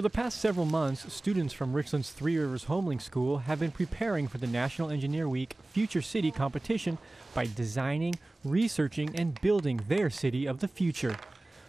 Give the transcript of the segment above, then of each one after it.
For the past several months, students from Richland's Three Rivers HomeLink School have been preparing for the National Engineer Week Future City competition by designing, researching, and building their city of the future.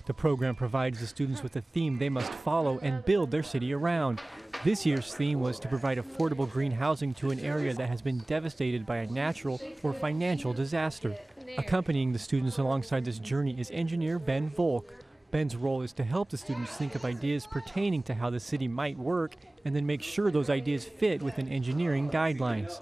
The program provides the students with a theme they must follow and build their city around. This year's theme was to provide affordable green housing to an area that has been devastated by a natural or financial disaster. Accompanying the students alongside this journey is engineer Ben Volk. Ben's role is to help the students think of ideas pertaining to how the city might work and then make sure those ideas fit within engineering guidelines.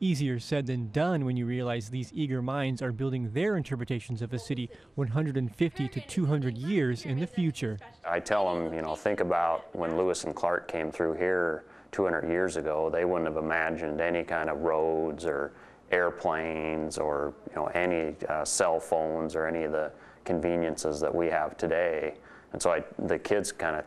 Easier said than done when you realize these eager minds are building their interpretations of a city 150 to 200 years in the future. I tell them, you know, think about when Lewis and Clark came through here 200 years ago, they wouldn't have imagined any kind of roads or airplanes or, you know, any uh, cell phones or any of the conveniences that we have today. And so I, the kids kind of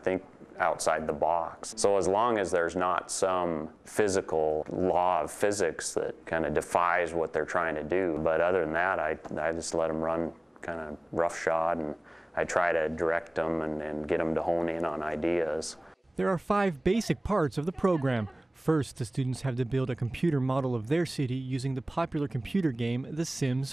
think outside the box. So as long as there's not some physical law of physics that kind of defies what they're trying to do, but other than that, I, I just let them run kind of roughshod and I try to direct them and, and get them to hone in on ideas. There are five basic parts of the program. First, the students have to build a computer model of their city using the popular computer game SimCity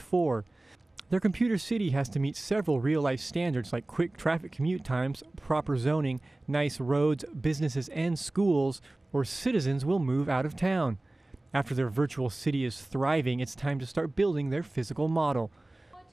4. Their computer city has to meet several real life standards like quick traffic commute times, proper zoning, nice roads, businesses, and schools, or citizens will move out of town. After their virtual city is thriving, it's time to start building their physical model.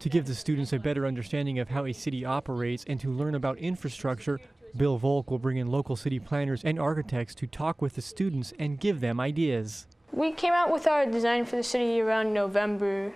To give the students a better understanding of how a city operates and to learn about infrastructure, Bill Volk will bring in local city planners and architects to talk with the students and give them ideas. We came out with our design for the city around November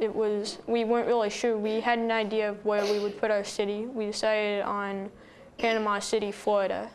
it was, we weren't really sure. We had an idea of where we would put our city. We decided on Panama City, Florida,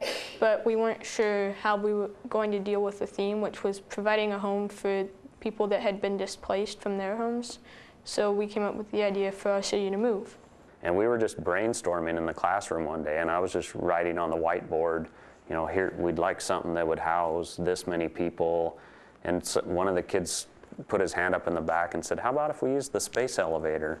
but we weren't sure how we were going to deal with the theme, which was providing a home for people that had been displaced from their homes. So we came up with the idea for our city to move. And we were just brainstorming in the classroom one day, and I was just writing on the whiteboard, you know, here we'd like something that would house this many people. And so one of the kids put his hand up in the back and said, how about if we use the space elevator?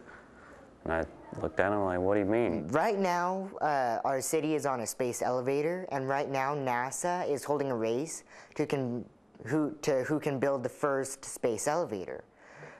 And I looked at him like, what do you mean? Right now, uh, our city is on a space elevator, and right now NASA is holding a race to, can, who, to who can build the first space elevator.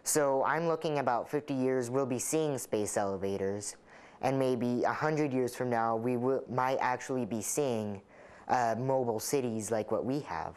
So I'm looking about 50 years, we'll be seeing space elevators, and maybe 100 years from now, we might actually be seeing uh, mobile cities like what we have.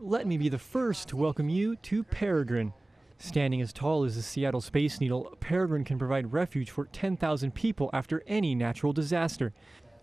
Let me be the first to welcome you to Peregrine. Standing as tall as the Seattle Space Needle, Peregrine can provide refuge for 10,000 people after any natural disaster.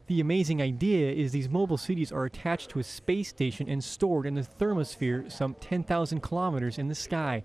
The amazing idea is these mobile cities are attached to a space station and stored in the thermosphere some 10,000 kilometers in the sky.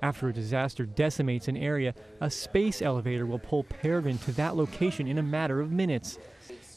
After a disaster decimates an area, a space elevator will pull Peregrine to that location in a matter of minutes.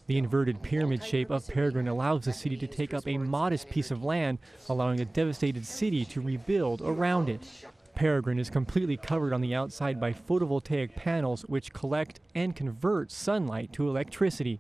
The inverted pyramid shape of Peregrine allows the city to take up a modest piece of land, allowing a devastated city to rebuild around it. Peregrine is completely covered on the outside by photovoltaic panels which collect and convert sunlight to electricity.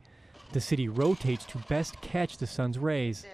The city rotates to best catch the sun's rays.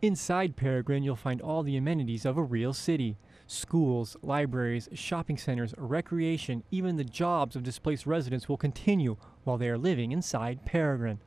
Inside Peregrine, you'll find all the amenities of a real city schools, libraries, shopping centers, recreation, even the jobs of displaced residents will continue while they are living inside Peregrine.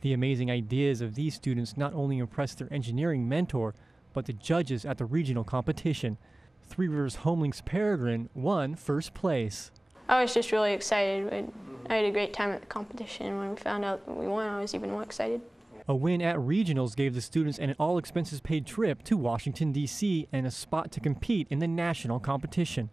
The amazing ideas of these students not only impressed their engineering mentor, but the judges at the regional competition. Three Rivers HomeLink's Peregrine won first place. I was just really excited. I had a great time at the competition. When we found out that we won, I was even more excited. A win at regionals gave the students an all expenses paid trip to Washington, D.C., and a spot to compete in the national competition.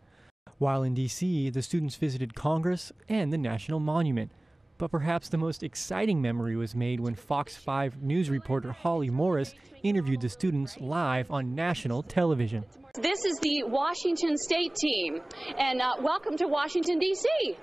While in D.C., the students visited Congress and the National Monument. But perhaps the most exciting memory was made when Fox 5 news reporter Holly Morris interviewed the students live on national television. This is the Washington State team, and uh, welcome to Washington, D.C.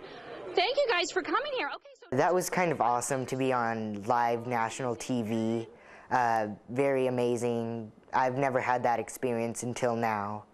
Thank you guys for coming here. Okay, so that was kind of awesome to be on live national TV. Uh, very amazing. I've never had that experience until now.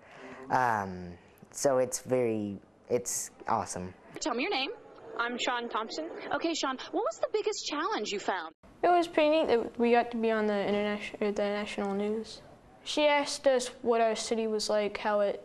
Um, so it's very, it's awesome. Tell me your name. I'm Sean Thompson. Okay, Sean, what was the biggest challenge you found? It was pretty neat that we got to be on the international, uh, the national news. She asked us what our city was like, how it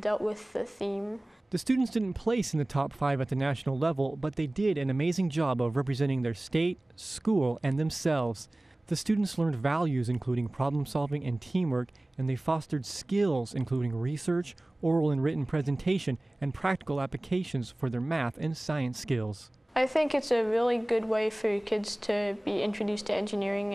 dealt with the theme. The students didn't place in the top five at the national level, but they did an amazing job of representing their state, school, and themselves. The students learned values including problem solving and teamwork, and they fostered skills including research, oral and written presentation, and practical applications for their math and science skills. I think it's a really good way for kids to be introduced to engineering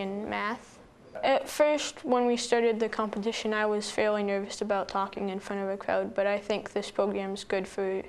and math. At first, when we started the competition, I was fairly nervous about talking in front of a crowd, but I think this program is good for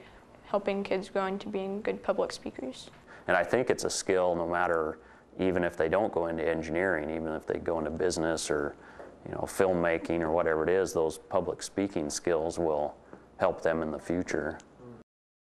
helping kids grow into being good public speakers. And I think it's a skill no matter, even if they don't go into engineering, even if they go into business or you know, filmmaking or whatever it is, those public speaking skills will help them in the future.